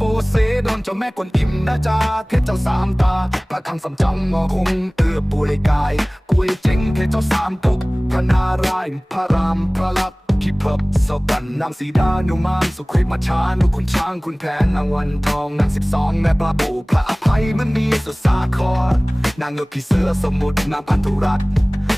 ปเซดอนเจ้าแม่กวนอิมนาจาเทพเจ้าสามตาพระคังสำจังมอคงเอือปุยกายกุยเจงเทพเจ้าสามตุกพระนารายณ์พระรามพระลักษณ์พิภพสกันนางสีดานุมานสุขริตมาชานุคุณช้างคุณแผนนางวันทองนางสิบสองแม่ปลาปูพระอภัยมันมีสุดสาครนางเงือกผีเสือสมุทรนางพันธุรัตน์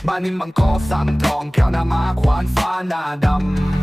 บ้านิมมังกรสังทองแก้วนามาควานฟ้านาดำ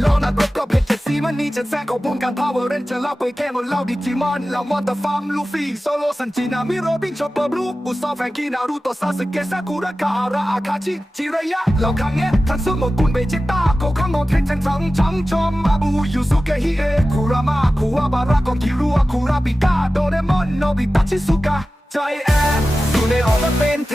โลนัดรถก็เพชรเจ็ดสีมันนี่จะแซงของวงการพาวเวอร์เรนจะเล่าไปแค่หมดเล่าดิจิมอนเล่ามอนต่ฟาร์มลูฟี่โซโลซันจินามิโรบินชอปเปอร์บลูอุซอแฟงกี้นารูโตซาสึเกะซากุระคาอาระอาคาชิจิระยะเหล่าคังเงะทันซุโมะกุนเบจิต้าโกคังโนเทนเทนซังชังชอมอาบูยูซุเกะฮิเอะคุรามาคุอาบาระกองคิรุอาคุราบิกาโดเรมอนโนบิตะชิซุกะใจแอนอยู่ในออกมาเป็นเท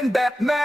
นแบทแมน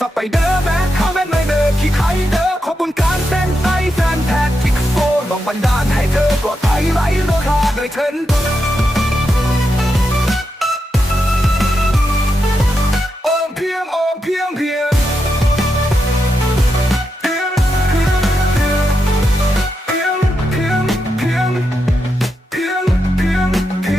สไปเดอร์แมนข้าแมนไม่เดอร์ขี้ไข่เดอร์ขอบุญการเต้นไอแฟนแพทริกโฟลองบันดาลให้เธอปลอดภัยไร้โรคาโดยเทน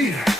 Street.